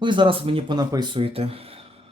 Ви зараз мені понаписуєте.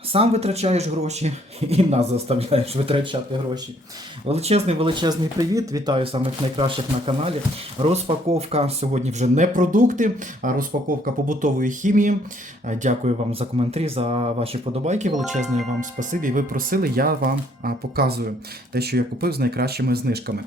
Сам витрачаєш гроші і нас заставляєш витрачати гроші. Величезний величезний привіт! Вітаю самих найкращих на каналі. Розпаковка сьогодні вже не продукти, а розпаковка побутової хімії. Е, Дякую вам за коментарі, за ваші подобайки. Величезне вам спасибі. Ви просили, я вам показую те, що я купив з найкращими знижками.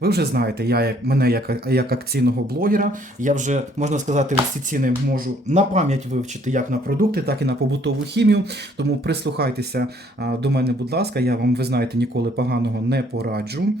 Ви вже знаєте, я як мене як, як акційного блогера. Я вже можна сказати, всі ціни можу на пам'ять вивчити як на продукти, так і на побутову хімію. Тому прислухайтеся до мене, будь ласка. Я вам, ви знаєте, ніколи поганого не пораджу.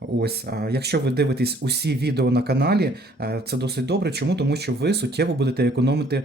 Ось, якщо ви дивитесь усі відео на каналі, е, це досить добре. Чому? Тому що ви суттєво будете економити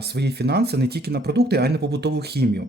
свої фінанси не тільки на продукти, а й на побутову хімію.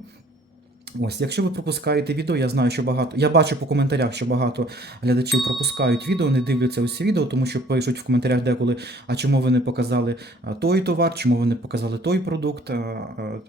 Ось, якщо ви пропускаєте відео, я знаю, що багато. Я бачу по коментарях, що багато глядачів пропускають відео, не дивляться усі відео, тому що пишуть в коментарях деколи, а чому ви не показали той товар, чому ви не показали той продукт,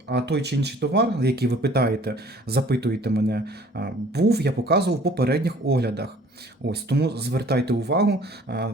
а, той чи інший товар, який ви питаєте, запитуєте мене, був, я показував в попередніх оглядах. Ось тому звертайте увагу,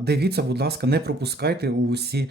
дивіться, будь ласка, не пропускайте усі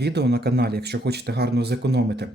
відео на каналі, якщо хочете гарно зекономити.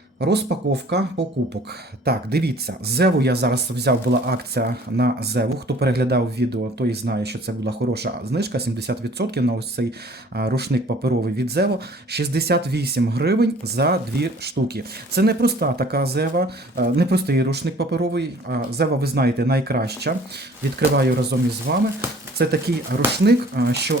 Розпаковка покупок. Так, дивіться, Зеву я зараз взяв, була акція на Зеву. Хто переглядав відео, той знає, що це була хороша знижка, 70% на ось цей рушник паперовий від Зево. 68 гривень за дві штуки. Це не проста така Зева, не простий рушник паперовий. Зева, ви знаєте, найкраща. Відкриваю разом із вами. Це такий рушник, що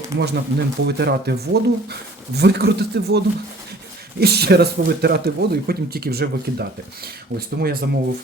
можна ним повитирати воду, викрутити воду і ще раз повитирати воду, і потім тільки вже викидати. Ось тому я замовив,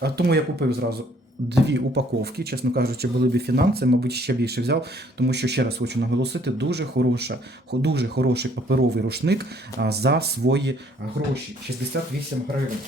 а тому я купив зразу. Дві упаковки, чесно кажучи, були б фінанси, мабуть, ще більше взяв, тому що ще раз хочу наголосити, дуже хороша, дуже хороший паперовий рушник за свої гроші. 68 гривень.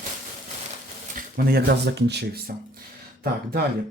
У мене якраз закінчився. Так, далі.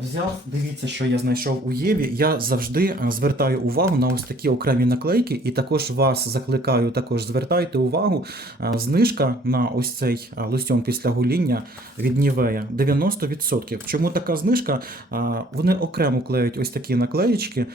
Взяв, дивіться, що я знайшов у Єві. Я завжди звертаю увагу на ось такі окремі наклейки, і також вас закликаю, також звертайте увагу. Знижка на ось цей а, лосьон після гоління від Нівея 90%. Чому така знижка? Вони окремо клеють ось такі наклеєчки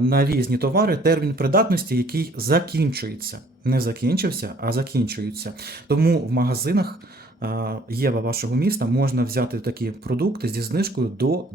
на різні товари, термін придатності, який закінчується. Не закінчився, а закінчується. Тому в магазинах. Е, Єва вашого міста можна взяти такі продукти зі знижкою до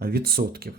90%.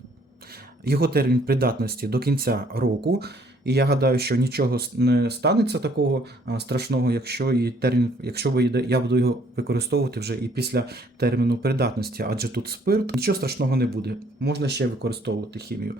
Його термін придатності до кінця року. І я гадаю, що нічого не станеться такого страшного, якщо і термін, якщо ви я буду його використовувати вже і після терміну придатності, адже тут спирт, нічого страшного не буде. Можна ще використовувати хімію,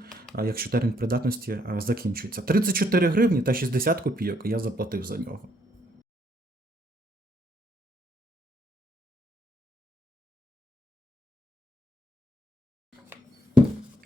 якщо термін придатності закінчується. 34 гривні та 60 копійок я заплатив за нього.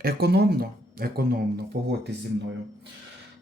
Економно, економно, погодьтесь зі мною.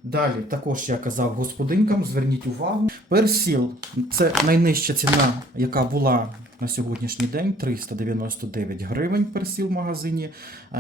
Далі, також я казав господинкам, зверніть увагу. Персіл це найнижча ціна, яка була на сьогоднішній день 399 гривень персіл в магазині.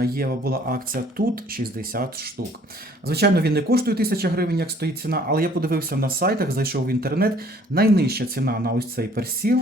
Єва була акція. Тут 60 штук. Звичайно, він не коштує 1000 гривень, як стоїть ціна, але я подивився на сайтах, зайшов в інтернет. Найнижча ціна на ось цей персіл,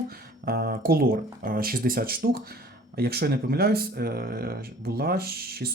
колор 60 штук. А Якщо я не помиляюсь, е, була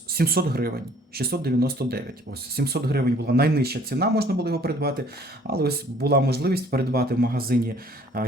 700 гривень, 699. Ось 700 гривень була найнижча ціна, можна було його придбати. Але ось була можливість придбати в магазині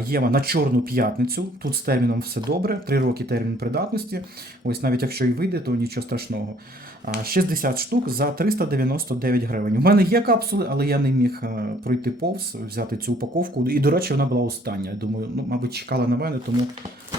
Єва на чорну п'ятницю. Тут з терміном все добре, 3 роки термін придатності. Ось навіть якщо і вийде, то нічого страшного. А, 60 штук за 399 гривень. У мене є капсули, але я не міг е, пройти повз, взяти цю упаковку. І, до речі, вона була остання. Думаю, ну, мабуть, чекала на мене, тому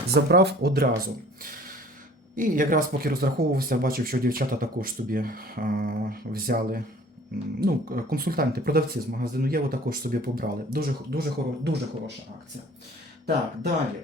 забрав одразу. І якраз поки розраховувався, бачив, що дівчата також собі а, взяли. Ну, консультанти, продавці з магазину Єво також собі побрали. Дуже, дуже, хоро, дуже хороша акція. Так, далі.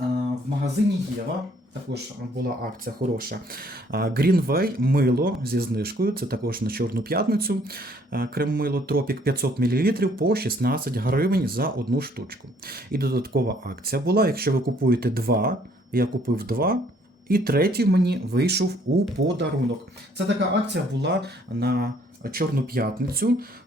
А, в магазині Єва також була акція хороша. А, Greenway мило зі знижкою. Це також на Чорну п'ятницю. А, Крем-мило Тропік 500 мл по 16 гривень за одну штучку. І додаткова акція була. Якщо ви купуєте два, я купив два. І третій мені вийшов у подарунок. Це така акція була на Чорну п'ятницю.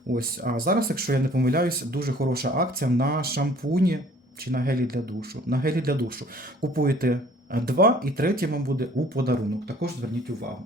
Ось, а зараз, якщо я не помиляюсь, дуже хороша акція на шампуні чи на гелі для душу. На гелі для душу. Купуєте Два і третє вам буде у подарунок. Також зверніть увагу.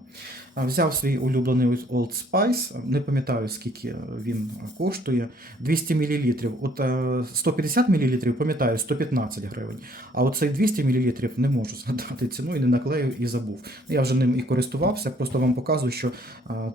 Взяв свій улюблений Old Spice, не пам'ятаю, скільки він коштує. 200 мл. От е, 150 мл, пам'ятаю, 115 гривень. А оцей 200 мл не можу згадати ціну і не наклею і забув. Я вже ним і користувався, просто вам показую, що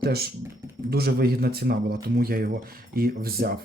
теж дуже вигідна ціна була, тому я його і взяв.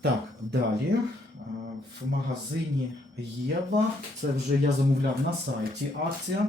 Так, далі. А, В магазині Єва. Це вже я замовляв на сайті акція.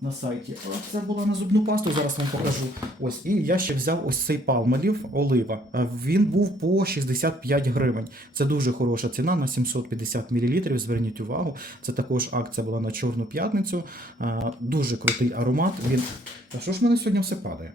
На сайті акція була на зубну пасту. Зараз вам покажу. Ось, і я ще взяв ось цей палмолів олива. Е, Він був по 65 гривень. Це дуже хороша ціна на 750 мл. Зверніть увагу. Це також акція була на Чорну п'ятницю. Е, Дуже крутий аромат. Він. Та що ж мене сьогодні все падає?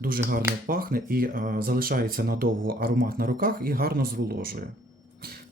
Дуже гарно пахне і е, залишається надовго аромат на руках і гарно зволожує.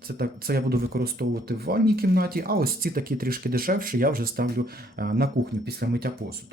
Це, так, це я буду використовувати в ванній кімнаті, а ось ці такі трішки дешевші я вже ставлю е, на кухню після миття посуду.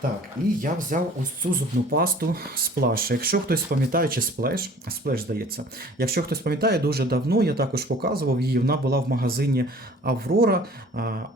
Так, і я взяв ось цю зубну пасту сплаш. Якщо хтось пам'ятає, чи сплеш, сплеш здається. Якщо хтось пам'ятає, дуже давно я також показував її. Вона була в магазині Аврора.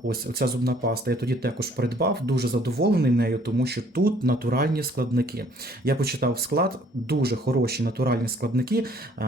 Ось ця зубна паста. Я тоді також придбав, дуже задоволений нею, тому що тут натуральні складники. Я почитав склад, дуже хороші натуральні складники.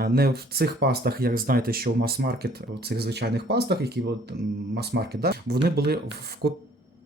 Не в цих пастах, як знаєте, що в мас-маркет, в цих звичайних пастах, які от, мас-маркет, да, вони були в коп-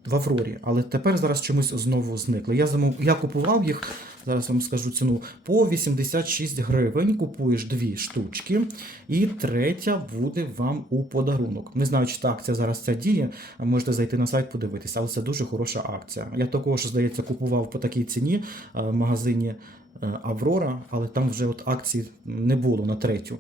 в Аврорі, але тепер зараз чомусь знову зникли. Я замов... я купував їх, зараз вам скажу ціну, по 86 гривень. Купуєш дві штучки, і третя буде вам у подарунок. Не знаю, чи та акція зараз ця діє. Можете зайти на сайт, подивитися, але це дуже хороша акція. Я також, здається, купував по такій ціні е, в магазині е, Аврора, але там вже от акції не було на третю.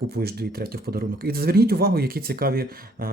Купуєш дві третю в подарунок. І зверніть увагу, які цікаві е,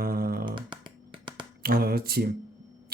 е, ці.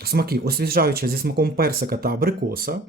Смаки освіжаюча зі смаком персика та абрикоса,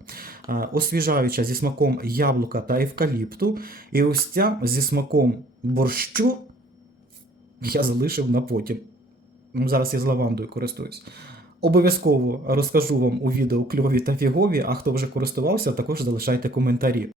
освіжаюча зі смаком яблука та евкаліпту, і ось ця зі смаком борщу я залишив на потім. Ну, Зараз я з лавандою користуюсь. Обов'язково розкажу вам у відео кльові та фігові, а хто вже користувався, також залишайте коментарі.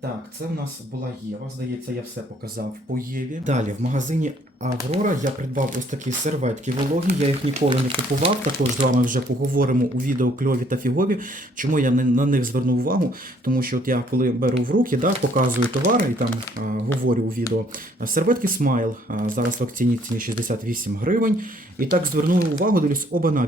Так, це в нас була Єва. Здається, я все показав по Єві. Далі в магазині Аврора я придбав ось такі серветки вологі. Я їх ніколи не купував. Також з вами вже поговоримо у відео кльові та фігові. Чому я не- на них звернув увагу? Тому що от я коли беру в руки, да, показую товари і там а, говорю у відео. Серветки Смайл зараз в акційній ціні 68 гривень. І так звернув увагу, дивлюсь, обана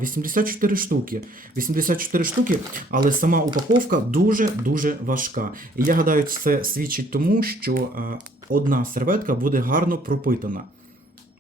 84 штуки. 84 штуки, але сама упаковка дуже-дуже важка. І я гадаю, це свідчить тому, що а, одна серветка буде гарно пропитана.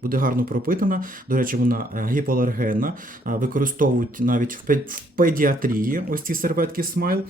Буде гарно пропитана. До речі, вона е, гіпоалергенна. Використовують навіть в педіатрії ось ці серветки Смайл.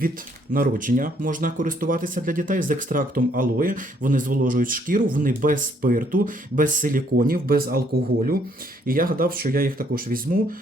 Від народження можна користуватися для дітей з екстрактом алої. Вони зволожують шкіру, вони без спирту, без силіконів, без алкоголю. І я гадав, що я їх також візьму.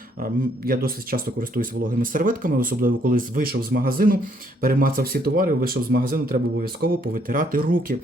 Я досить часто користуюсь вологими серветками, особливо коли вийшов з магазину, перемацав всі товари, вийшов з магазину, треба обов'язково повитирати руки.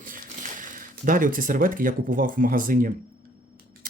Далі ці серветки я купував в магазині.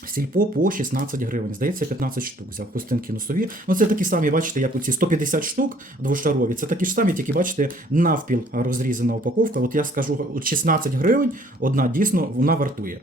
Сільпо по 16 гривень. Здається, 15 штук взяв хустинки носові. Ну, це такі самі, бачите, як оці 150 штук двошарові. Це такі ж самі, тільки бачите, навпіл розрізана упаковка. От я скажу, от 16 гривень одна дійсно вона вартує.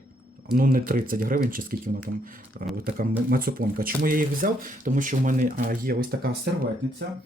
Ну, не 30 гривень, чи скільки вона там, е, от така м- мацюпонька. Чому я їх взяв? Тому що в мене є ось така серветниця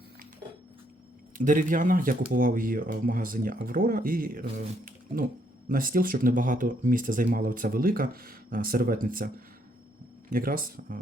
дерев'яна. Я купував її е, в магазині Аврора і е, ну, на стіл, щоб небагато місця займала ця велика е, серветниця. Якраз е,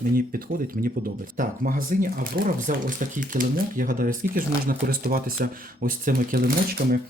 мені підходить, мені подобається. Так, в магазині Аврора взяв ось такий килимок. Я гадаю, скільки ж можна користуватися ось цими килимочками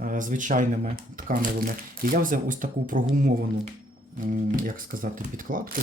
е, звичайними тканевими. І я взяв ось таку прогумовану, як сказати, підкладку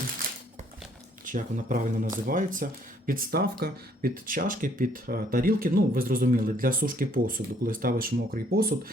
чи як вона правильно називається, підставка під чашки, під е, тарілки. Ну, ви зрозуміли, для сушки посуду. Коли ставиш мокрий посуд,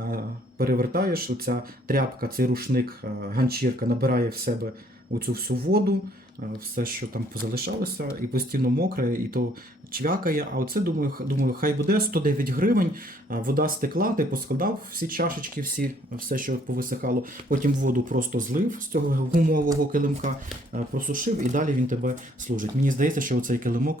перевертаєш, оця тряпка, цей рушник, ганчірка набирає в себе оцю всю воду, е, все, що там позалишалося, і постійно мокре, і то чвякає. А оце думаю, думаю, хай буде 109 гривень. е, Вода стекла, ти поскладав всі чашечки, всі, все, що повисихало. Потім воду просто злив з цього гумового килимка, е, просушив і далі він тебе служить. Мені здається, що цей килимок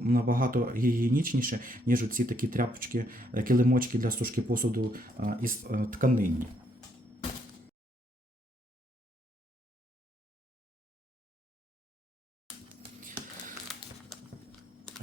набагато гігієнічніше, ніж оці такі тряпочки, е, килимочки для сушки посуду е, із е, тканинні.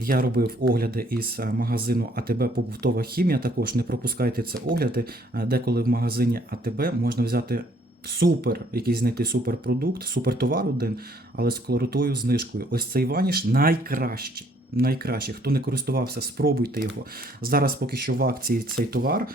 Я робив огляди із е, магазину АТБ Побутова хімія. Також не пропускайте це огляди. Е, Деколи в магазині АТБ можна взяти супер, якийсь знайти суперпродукт, супертовар один, але з крутою знижкою. Ось цей ваніш найкращий. Найкраще, хто не користувався, спробуйте його. Зараз поки що в акції цей товар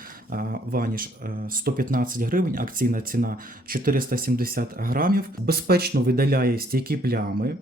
ваніш е, 115 гривень, акційна ціна 470 грамів. Безпечно видаляє стійкі плями,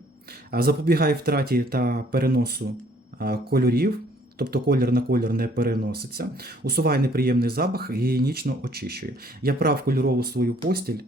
запобігає втраті та переносу кольорів. Тобто колір на колір не переноситься, усуває неприємний запах, гігієнічно очищує. Я прав кольорову свою постіль,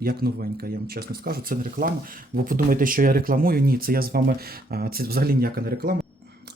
як новенька, я вам чесно скажу. Це не реклама. Ви подумаєте, що я рекламую? Ні, це я з вами, це взагалі ніяка не реклама.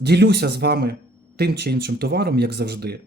Ділюся з вами тим чи іншим товаром, як завжди.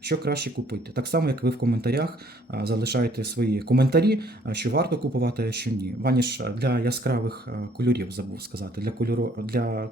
Що краще купити. Так само, як ви в коментарях залишаєте свої коментарі, що варто купувати, а що ні. Ваніш для яскравих кольорів забув сказати, для, кольоро... для...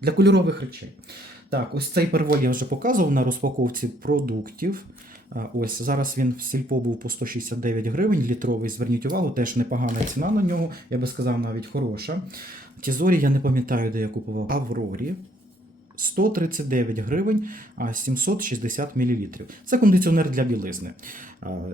для кольорових речей. Так, ось цей перволь я вже показував на розпаковці продуктів. Ось зараз він в сільпо був по 169 гривень, літровий. Зверніть увагу, теж непогана ціна на нього, я би сказав, навіть хороша. Тізорі я не пам'ятаю, де я купував. Аврорі 139 гривень, 760 мл. Це кондиціонер для білизни.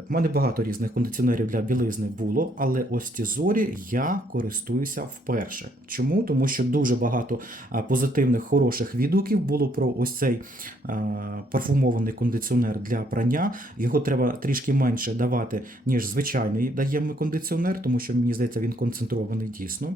У мене багато різних кондиціонерів для білизни було, але ось Тізорі я користуюся вперше. Чому? Тому що дуже багато позитивних, хороших відгуків було про ось цей парфумований кондиціонер для прання. Його треба трішки менше давати, ніж звичайний даємо кондиціонер, тому що мені здається, він концентрований дійсно.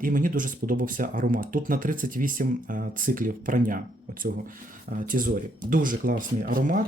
І мені дуже сподобався аромат. Тут на 38 циклів прання оцього Тізорі. Дуже класний аромат.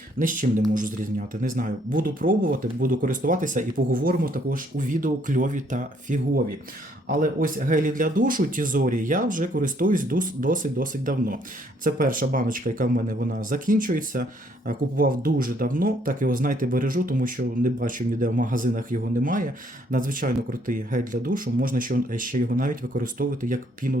Ні з чим не можу зрівняти, не знаю. Буду пробувати, буду користуватися і поговоримо також у відео кльові та фігові. Але ось гелі для душу Тізорі я вже користуюсь досить-досить давно. Це перша баночка, яка в мене вона закінчується. Е, Купував дуже давно, так його знаєте, бережу, тому що не бачу ніде в магазинах його немає. Надзвичайно крутий гель для душу. Можна ще, його навіть використовувати як піну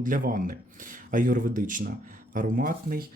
для ванни. Аюрведична, ароматний.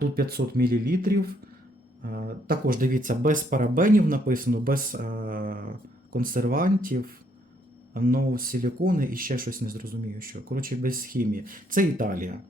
Тут 500 мл. Е, Також дивіться, без парабенів написано, без е, консервантів, но силікони і ще щось не зрозумію, що. Коротше, без хімії. Це Італія.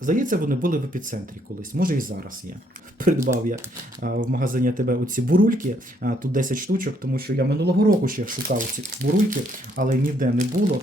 Здається, вони були в епіцентрі колись, може і зараз є. Придбав я в магазині тебе оці бурульки, тут 10 штучок, тому що я минулого року ще шукав ці бурульки, але ніде не було.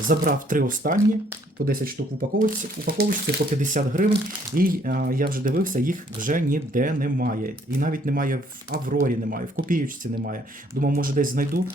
Забрав три останні по 10 штук в упаковочці, упаковочці по 50 гривень, і я вже дивився, їх вже ніде немає. І навіть немає в Аврорі, немає, в копіючці немає. Думав, може десь знайду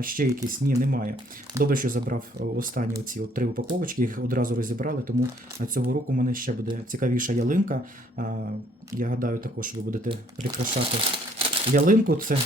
ще якісь. Ні, немає. Добре, що забрав е, останні оці от три упаковочки, їх одразу розібрали, тому цього року у мене ще буде цікавіша ялинка. Я гадаю, також ви будете прикрашати ялинку. Це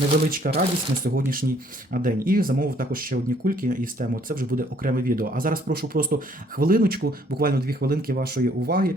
невеличка радість на сьогоднішній день. І замовив також ще одні кульки із тему. Це вже буде окреме відео. А зараз прошу просто хвилиночку, буквально дві хвилинки вашої уваги,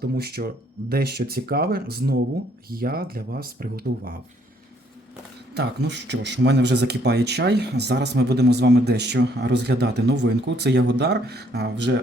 тому що дещо цікаве знову я для вас приготував. Так, ну що ж, у мене вже закипає чай. Зараз ми будемо з вами дещо розглядати новинку. Це Ягодар. Вже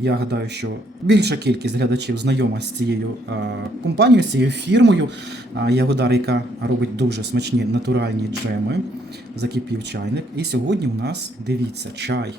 я гадаю, що більша кількість глядачів знайома з цією компанією, з цією фірмою. Ягодар, яка робить дуже смачні натуральні джеми. Закипів чайник. І сьогодні у нас, дивіться, чай.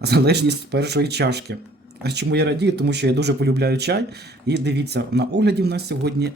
Залежність першої чашки. А чому я радію? Тому що я дуже полюбляю чай. І дивіться, на огляді у нас сьогодні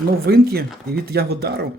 новинки від Ягодару.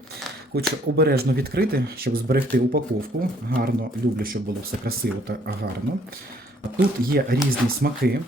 Хочу обережно відкрити, щоб зберегти упаковку. Гарно люблю, щоб було все красиво та гарно. Тут є різні смаки.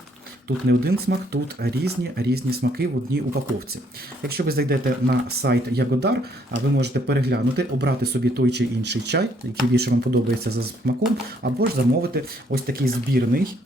Тут не один смак, тут різні різні смаки в одній упаковці. Якщо ви зайдете на сайт Ягодар, ви можете переглянути, обрати собі той чи інший чай, який більше вам подобається за смаком, або ж замовити ось такий збірний.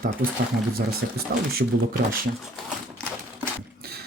Так, ось так, мабуть, зараз я поставлю, щоб було краще.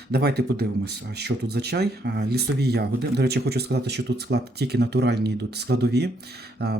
Давайте подивимось, що тут за чай. Лісові ягоди. До речі, хочу сказати, що тут склад тільки натуральні йдуть складові,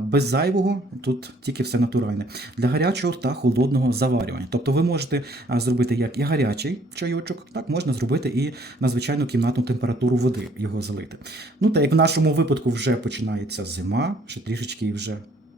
без зайвого, тут тільки все натуральне. Для гарячого та холодного заварювання. Тобто ви можете зробити як і гарячий чайочок, так можна зробити і на звичайну кімнатну температуру води його залити. Ну та як в нашому випадку вже починається зима, ще трішечки вже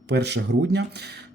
1 грудня,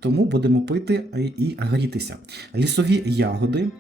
тому будемо пити і грітися. Лісові ягоди.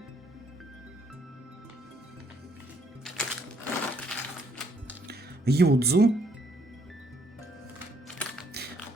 Юдзу.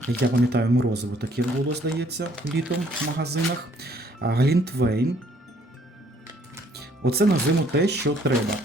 Я пам'ятаю, морозиво таке було, здається, літом в магазинах. Глінтвейн. Оце на зиму те, що треба.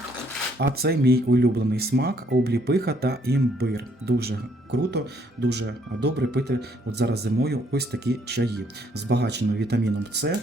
А це мій улюблений смак, обліпиха та імбир. Дуже круто, дуже добре пити от зараз зимою ось такі чаї. Збагачено вітаміном С,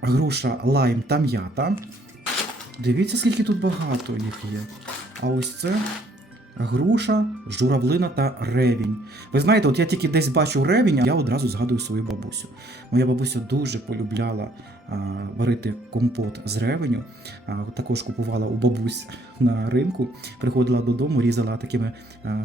груша, лайм та м'ята. Дивіться, скільки тут багато їх є. А ось це груша, журавлина та ревінь. Ви знаєте, от я тільки десь бачу ревінь, а я одразу згадую свою бабусю. Моя бабуся дуже полюбляла варити компот з ревеню. Також купувала у бабусь на ринку, приходила додому, різала такими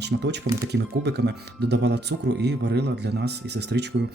шматочками, такими кубиками, додавала цукру і варила для нас із сестричкою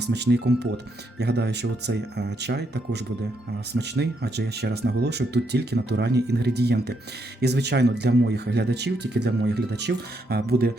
смачний компот. Я гадаю, що цей чай також буде смачний, адже я ще раз наголошую, тут тільки натуральні інгредієнти. І, звичайно, для моїх глядачів, тільки для моїх глядачів, буде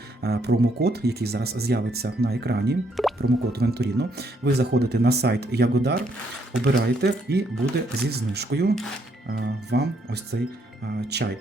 промокод, який зараз з'явиться на екрані. Промокод Venturino. Ви заходите на сайт Ягодар, обираєте і буде зі знижкою вам ось цей чай.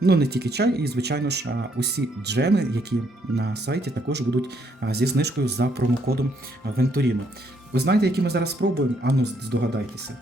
Ну, не тільки чай, і, звичайно ж, усі джеми, які на сайті, також будуть зі знижкою за промокодом Venturino. Ви знаєте, які ми зараз спробуємо? Ану, здогадайтеся.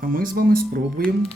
А ми з вами спробуємо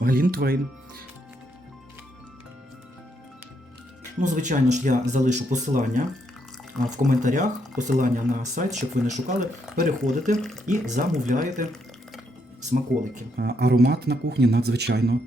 Глінтвейн. Ну, звичайно ж, я залишу посилання в коментарях, посилання на сайт, щоб ви не шукали. Переходите і замовляєте смаколики. Аромат на кухні надзвичайно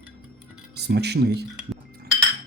смачний.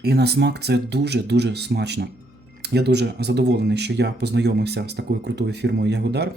І на смак це дуже-дуже смачно. Я дуже задоволений, що я познайомився з такою крутою фірмою Ягодар,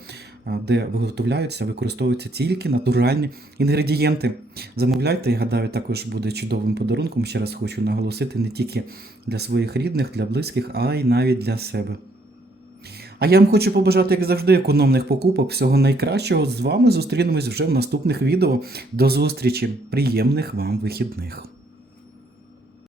де виготовляються, використовуються тільки натуральні інгредієнти. Замовляйте, я гадаю, також буде чудовим подарунком. Ще раз хочу наголосити не тільки для своїх рідних, для близьких, а й навіть для себе. А я вам хочу побажати, як завжди, економних покупок, всього найкращого. З вами зустрінемось вже в наступних відео. До зустрічі! Приємних вам вихідних!